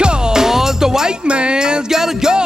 Cause the white man's gotta go.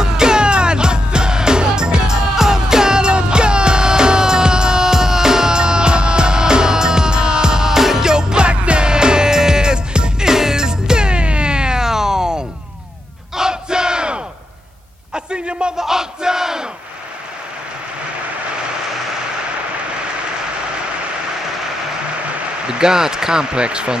God Complex van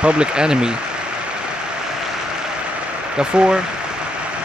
Public Enemy. Daarvoor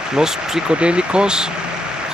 Los Psychodelicos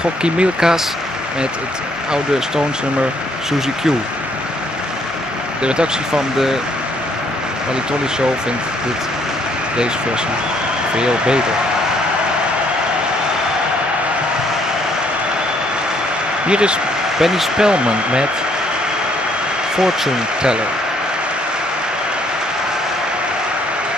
Gokkie Milkas met het oude Stones nummer Suzy Q. De redactie van de Palitolli Show vindt dit, deze versie veel beter. Hier is Benny Spelman met Fortune Teller.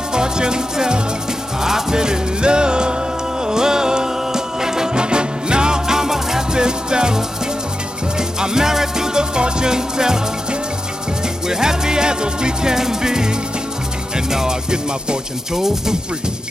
a fortune teller. I've been in love. Now I'm a happy fella. I'm married to the fortune teller. We're happy as we can be. And now I get my fortune told for free.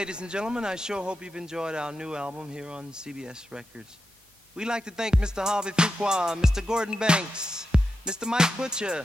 ladies and gentlemen, I sure hope you've enjoyed our new album here on CBS Records. We'd like to thank Mr. Harvey Fuqua, Mr. Gordon Banks, Mr. Mike Butcher,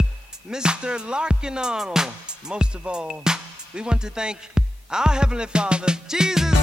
Mr. Larkin Arnold. Most of all, we want to thank our Heavenly Father, Jesus.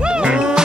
Woo!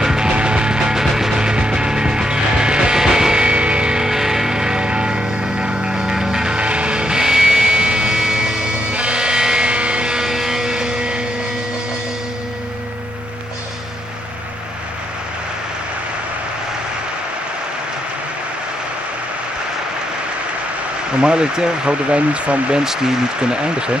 Houden wij niet van bands die niet kunnen eindigen.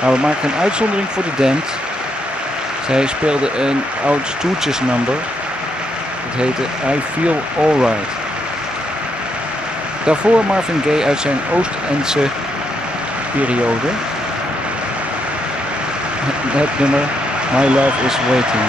Maar we maken een uitzondering voor de Damned. Zij speelden een oud Stooges number. Het heette I Feel Alright. Daarvoor Marvin Gaye uit zijn Oost-Endse periode. Het nummer My Love Is Waiting.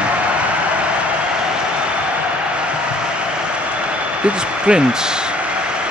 Dit is Prince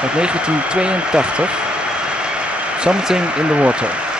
uit 1982. Something in the Water.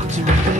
counter.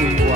You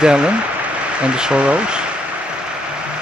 Dellen en de Sorrows.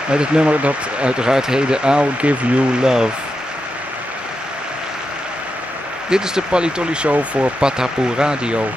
Met het nummer dat uiteraard heette I'll Give You Love. Dit is de Palitoli Show voor Patapu Radio.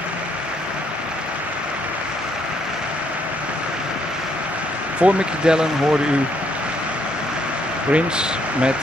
Voor Mickey Dellen hoorde u Prince met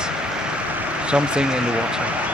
Something in the Water.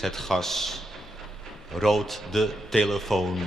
Het gas, rood de telefoon,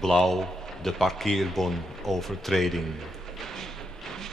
blauw de parkeerbon overtreding.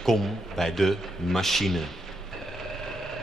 Kom bij de machine.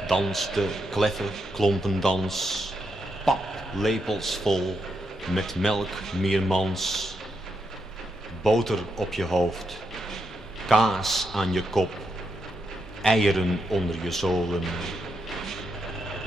Dans de kleffe klompendans, paplepels vol met melk meermans. Boter op je hoofd, kaas aan je kop, eieren onder je zolen.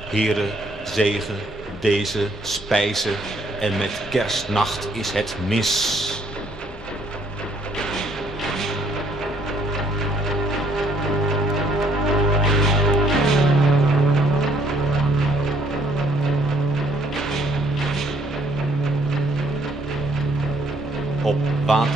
Heren, zegen deze spijzen en met kerstnacht is het mis. Op water,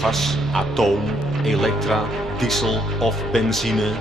gas, atoom, elektra, diesel of benzine.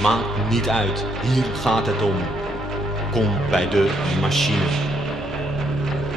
Maakt niet uit, hier gaat het om. Kom bij de machine.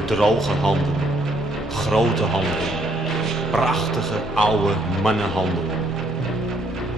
Droge handen, grote handen, prachtige oude mannenhanden.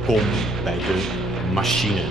Kom bij de machine.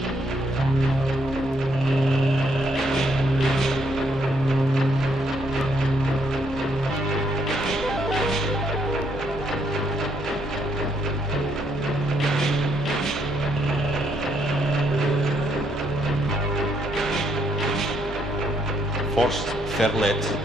Vorst verlet,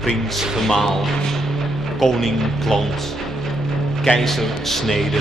prins gemaal, koning klant, keizer snede.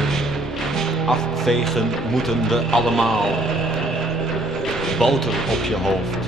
Afvegen moeten we allemaal. boter op je hoofd,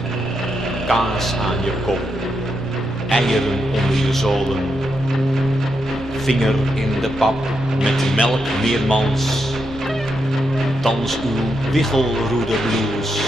kaas aan je kop, eieren onder je zolen, vinger in de pap met melk meermans. Dans uw wiggelroede blues,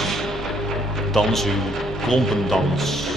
dans uw klompendans.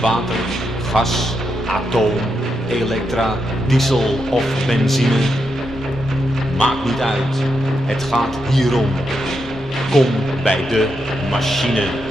water, gas, atoom, elektra, diesel of benzine. Maakt niet uit, het gaat hierom. Kom bij de machine.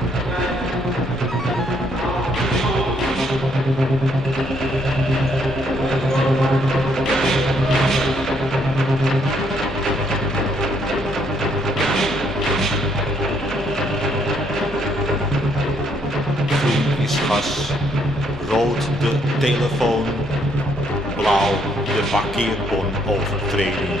Blauw de parkeerbon overtreding.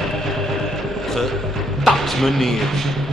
Getapt meneer,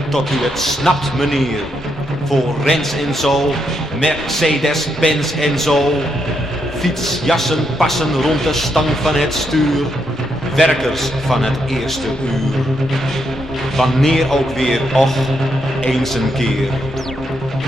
tot u het snapt meneer. Voor Rens en zo, Mercedes, Benz en zo. Fietsjassen passen rond de stang van het stuur. Werkers van het eerste uur. Wanneer ook weer, och, eens een keer.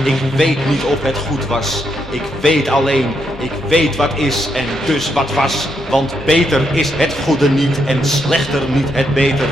Ik weet niet of het goed was. Ik weet alleen, ik weet wat is en dus wat was. Want beter is het goede niet en slechter niet het beter.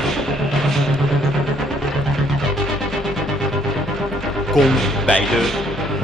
Kom bij de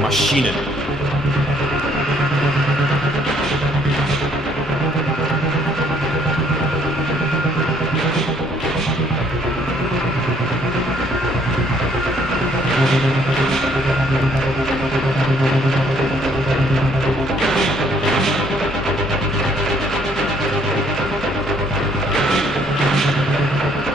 machine.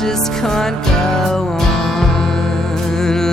Just can't go on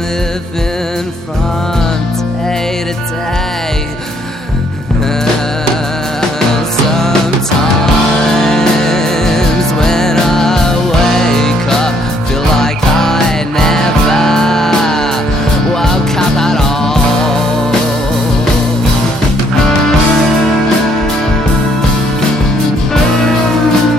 living from day to day.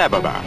Ababa.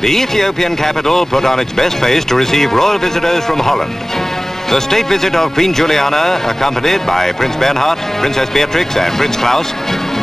The Ethiopian capital put on its best face to receive royal visitors from Holland. The state visit of Queen Juliana, accompanied by Prince Bernhard, Princess Beatrix, and Prince Klaus,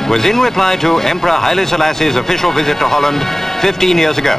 was in reply to Emperor Haile Selassie's official visit to Holland 15 years ago.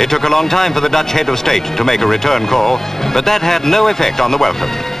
It took a long time for the Dutch head of state to make a return call, but that had no effect on the welcome.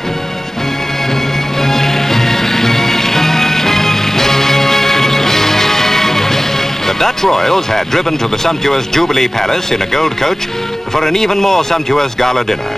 Dutch royals had driven to the sumptuous Jubilee Palace in a gold coach for an even more sumptuous gala dinner.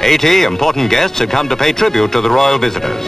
80 important guests had come to pay tribute to the royal visitors.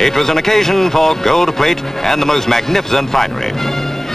It was an occasion for gold plate and the most magnificent finery.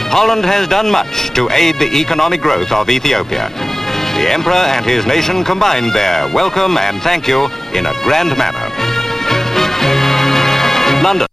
Holland has done much to aid the economic growth of Ethiopia. The emperor and his nation combined their welcome and thank you in a grand manner. London.